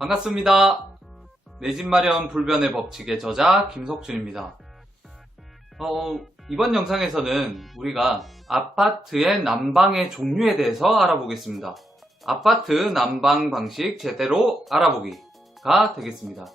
반갑습니다. 내 집 마련 불변의 법칙의 저자 김석준입니다. 어, 이번 영상에서는 우리가 아파트의 난방의 종류에 대해서 알아보겠습니다. 아파트 난방 방식 제대로 알아보기가 되겠습니다.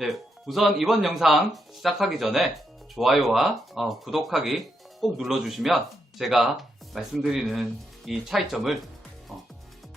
예, 우선 이번 영상 시작하기 전에 좋아요와 어, 구독하기 꼭 눌러주시면 제가 말씀드리는 이 차이점을 어,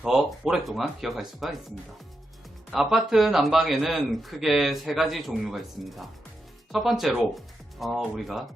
더 오랫동안 기억할 수가 있습니다. 아파트 난방에는 크게 세 가지 종류가 있습니다. 첫 번째로 어, 우리가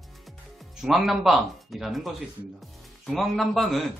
중앙난방이라는 것이 있습니다. 중앙난방은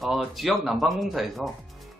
어, 지역 난방공사에서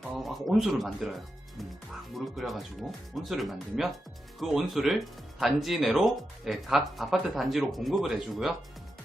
어, 막 온수를 만들어요. 음, 막 물을 끓여가지고 온수를 만들면 그 온수를 단지 내로 예, 각 아파트 단지로 공급을 해주고요.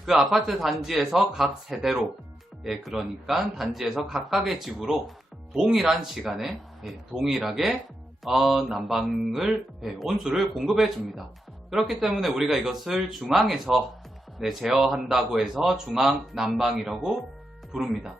그 아파트 단지에서 각 세대로 예, 그러니까 단지에서 각각의 집으로 동일한 시간에 예, 동일하게 어, 난방을 예, 온수를 공급해 줍니다. 그렇기 때문에 우리가 이것을 중앙에서 네, 제어한다고 해서 중앙 난방이라고 부릅니다.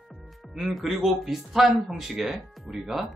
음, 그리고 비슷한 형식의 우리가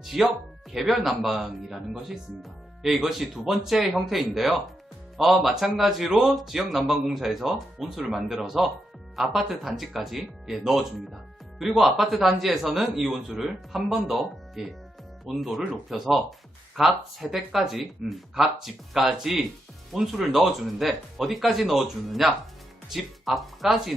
지역 개별 난방이라는 것이 있습니다. 예, 이것이 두 번째 형태인데요. 어, 마찬가지로 지역 난방공사에서 온수를 만들어서 아파트 단지까지 예, 넣어줍니다. 그리고 아파트 단지에서는 이 온수를 한 번더 예, 온도를 높여서 각 세대까지, 음, 각 집까지 온수를 넣어주는데 어디까지 넣어주느냐? 집 앞까지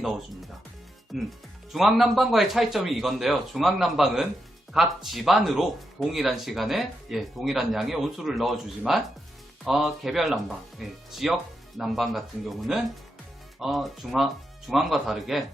넣어줍니다. 음, 중앙난방과의 차이점이 이건데요. 중앙난방은 각 집안으로 동일한 시간에 예, 동일한 양의 온수를 넣어주지만 어, 개별 난방, 예, 지역 난방 같은 경우는 어, 중앙, 중앙과 다르게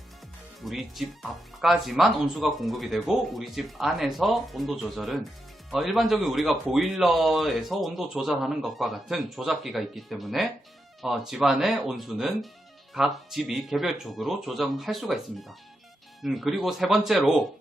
우리 집 앞까지만 온수가 공급이 되고 우리 집 안에서 온도 조절은 어, 일반적인 우리가 보일러에서 온도 조절하는 것과 같은 조작기가 있기 때문에 어, 집안의 온수는 각 집이 개별적으로 조정할 수가 있습니다. 음, 그리고 세 번째로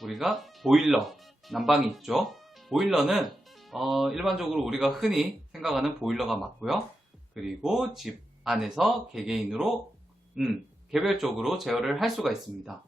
우리가 보일러 난방이 있죠. 보일러는 어, 일반적으로 우리가 흔히 생각하는 보일러가 맞고요. 그리고 집 안에서 개개인으로 음, 개별적으로 제어를 할 수가 있습니다.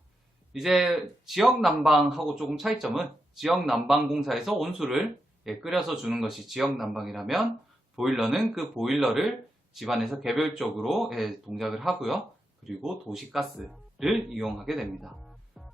이제 지역 난방하고 조금 차이점은 지역 난방공사에서 온수를 예, 끓여서 주는 것이 지역 난방이라면 보일러는 그 보일러를 집안에서 개별적으로 예, 동작을 하고요. 그리고 도시가스를 이용하게 됩니다.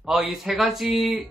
어, 이 세 가지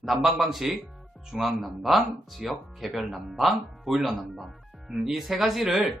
난방 방식, 중앙 난방, 지역 개별 난방, 보일러 난방. 음, 이세 가지를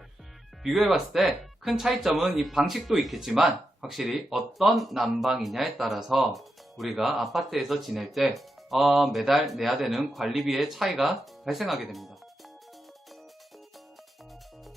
비교해 봤을 때 큰 차이점은 이 방식도 있겠지만 확실히 어떤 난방이냐에 따라서 우리가 아파트에서 지낼 때 어, 매달 내야 되는 관리비의 차이가 발생하게 됩니다.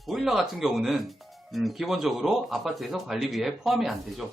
보일러 같은 경우는 음, 기본적으로 아파트에서 관리비에 포함이 안 되죠.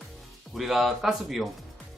우리가 가스 비용,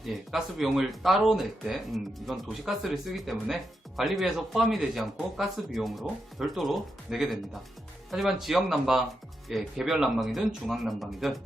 예, 가스 비용을 따로 낼 때, 음, 이건 도시가스를 쓰기 때문에 관리비에서 포함이 되지 않고 가스 비용으로 별도로 내게 됩니다. 하지만 지역 난방, 예, 개별 난방이든 중앙 난방이든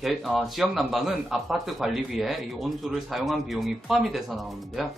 개- 어, 지역 난방은 아파트 관리비에 이 온수를 사용한 비용이 포함이 돼서 나오는데요.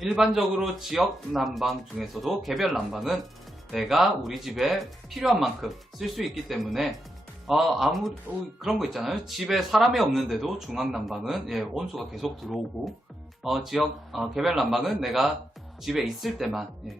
일반적으로 지역 난방 중에서도 개별 난방은 내가 우리 집에 필요한 만큼 쓸 수 있기 때문에 어, 아무 어, 그런 거 있잖아요. 집에 사람이 없는데도 중앙 난방은 예, 온수가 계속 들어오고 어, 지역 어, 개별 난방은 내가 집에 있을 때만 예,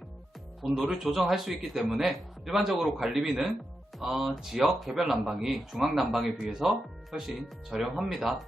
온도를 조정할 수 있기 때문에 일반적으로 관리비는 어, 지역 개별 난방이 중앙 난방에 비해서 훨씬 저렴합니다.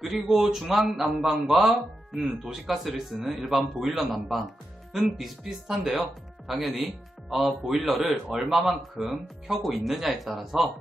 그리고 중앙 난방과 음, 도시가스를 쓰는 일반 보일러 난방은 비슷비슷한데요. 당연히 어, 보일러를 얼마만큼 켜고 있느냐에 따라서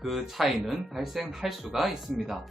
그 차이는 발생할 수가 있습니다.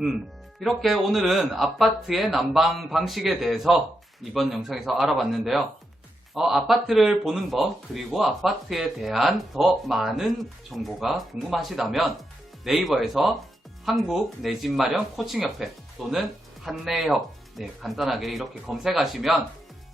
음, 이렇게 오늘은 아파트의 난방 방식에 대해서 이번 영상에서 알아봤는데요. 어, 아파트를 보는 법, 그리고 아파트에 대한 더 많은 정보가 궁금하시다면 네이버에서 한국 내 집 마련 코칭협회 또는 한내협 네, 간단하게 이렇게 검색하시면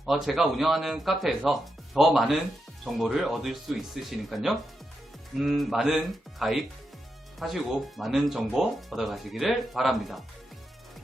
어, 제가 운영하는 카페에서 더 많은 정보를 얻을 수 있으시니까요. 음, 많은 가입 하시고 많은 정보 얻어가시기를 바랍니다.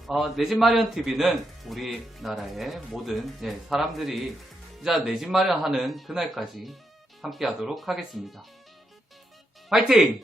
어, 내집 마련 TV는 우리나라의 모든 예, 사람들이 진짜 내 집 마련하는 그날까지 함께 하도록 하겠습니다. 화이팅!